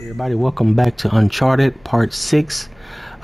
Everybody, welcome back to Uncharted Part 6.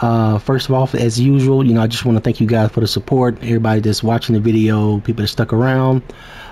Uh, first of all, as usual, you know, I just want to thank you guys for the support. Everybody that's watching the video, people that stuck around.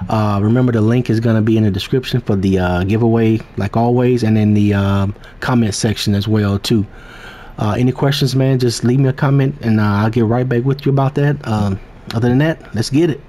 Uh, remember, the link is going to be in the description for the uh, giveaway, like always, and in the um, comment section as well, too. Uh, any questions, man, just leave me a comment, and uh, I'll get right back with you about that. Um, other than that, let's get it.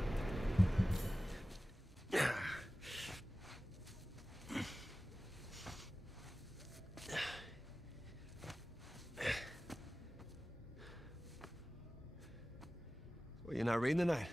You're not reading tonight?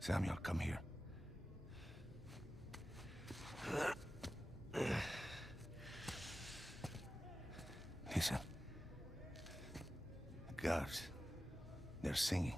Samuel, come here. Listen. The guards. They're singing.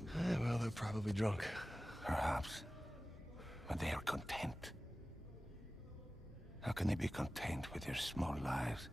Eh, well, they're probably drunk. Perhaps. But they are content. How can they be content with their small lives?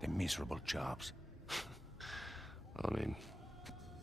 Their miserable jobs? I mean,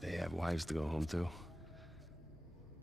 they have wives to go home to.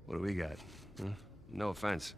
What do we got? Huh? No offense.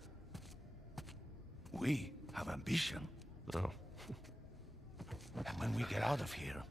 We have ambition. Oh. And when we get out of here,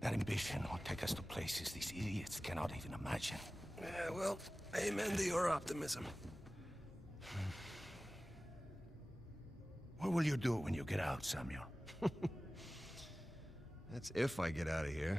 that ambition will take us to places these idiots cannot even imagine. Yeah, well, amen to your optimism. What will you do when you get out, Samuel? That's if I get out of here.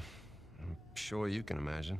I'm sure you can imagine.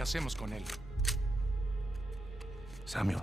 ¿Qué hacemos con él? Samuel.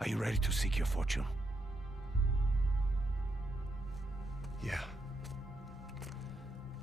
Are you ready to seek your fortune? Yeah.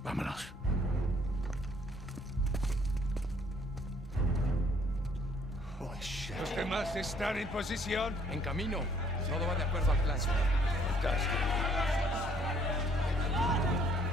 Vámonos. Holy shit. ¿Los demás están en posición? En camino. Todo va de acuerdo al plan.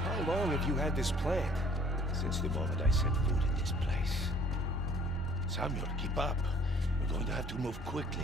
How long have you had this plan? Since the moment I set foot in this place. Samuel, keep up. We're going to have to move quickly.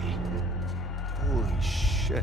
Holy shit.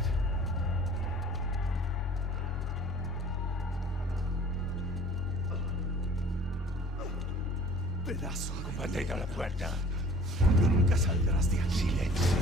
Pedazo. Mantén a la puerta. Nunca saldrás de aquí. Silencio.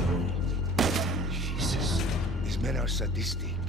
Jesus. These men are sadistic.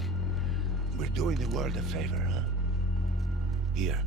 We're doing the world a favor, huh? Here.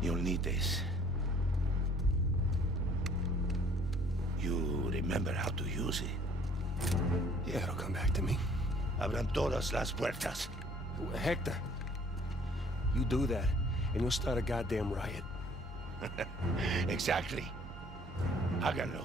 You'll need this. You remember how to use it? Yeah, it'll come back to me. Abran todas las puertas. Hector, you do that, and you'll start a goddamn riot. exactly. Háganlo.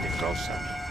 Stay close, Samuel.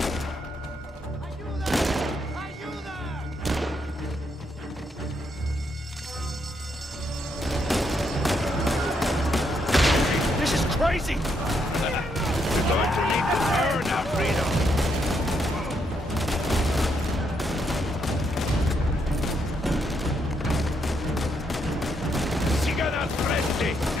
me.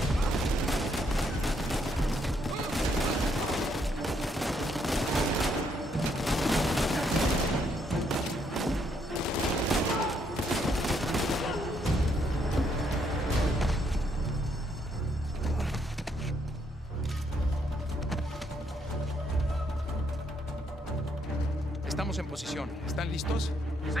Estamos en posición. ¿Están listos? Sí.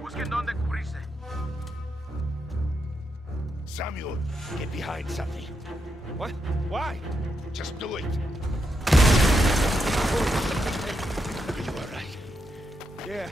Busquen dónde cubrirse. Samuel, get behind something. What? Why? Just do it. You all right? Yeah.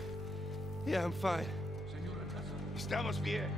Yeah, I'm fine. Estamos bien.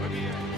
Muy bien.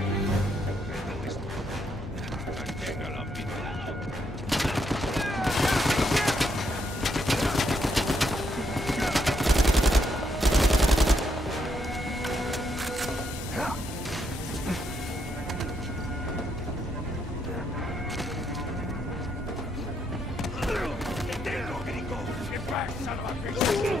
Son of a bitch.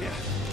Yeah.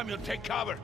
Samuel, take cover.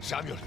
Samuel,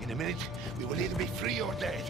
in a minute, we will either be free or dead.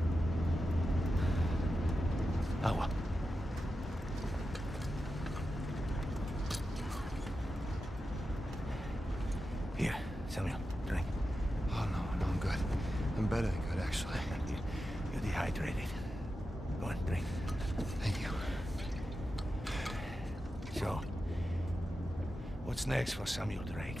Next for Samuel Drake?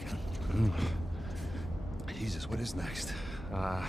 Jesus, what is next? Uh, I'm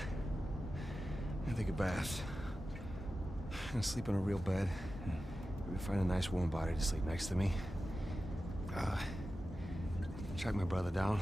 gonna take a bath. I'm gonna sleep in a real bed. Maybe find a nice warm body to sleep next to me. Uh, track my brother down.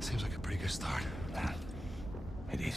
Seems like a pretty good start. It is.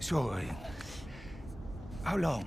So, uh, how long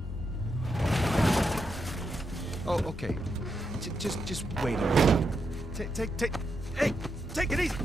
Oh, okay. J- just, just wait a minute. Take, take, take. Hey, take it easy.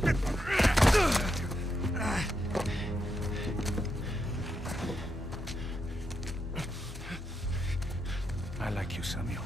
I like you, Samuel.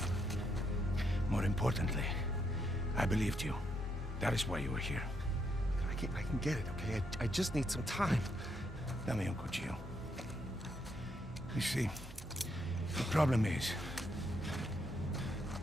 More importantly, I believed you. That is why you were here. I can, I can get it, okay? I, I just need some time. Dame Uncle cuchillo. You see, the problem is,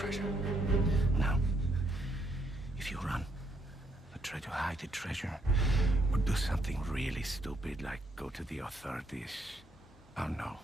Treasure. Now, if you run, or try to hide the treasure, or do something really stupid like go to the authorities, oh, I'll know.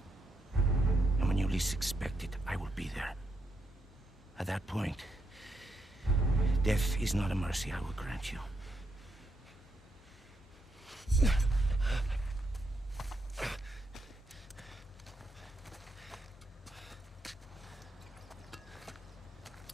And when you least expect it, I will be there. At that point, death is not a mercy I will grant you.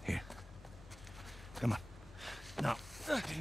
Here. Come on. Now, the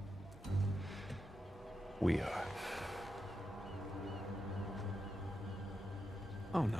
We are. Oh no.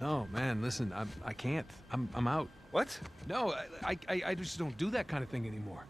No, man. Listen, I I can't. I'm I'm out. What? No, I, I I just don't do that kind of thing anymore.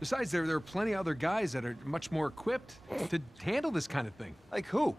Besides, there there are plenty of other guys that are much more equipped to handle this kind of thing. Like who?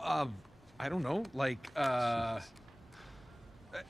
Um, I don't know, like uh,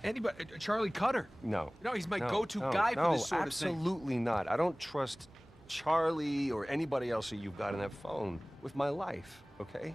anybody. uh, Charlie Cutter. No. No, he's my No, go-to no, guy for this sort of thing. absolutely not. I don't trust Charlie or anybody else that you've got on that phone with my life, okay?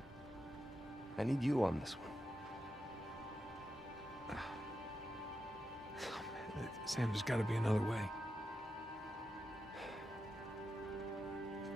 I need you on this one. Sam, there's gotta be another way.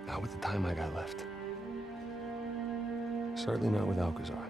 Not with the time I got left. Certainly not with Alcazar.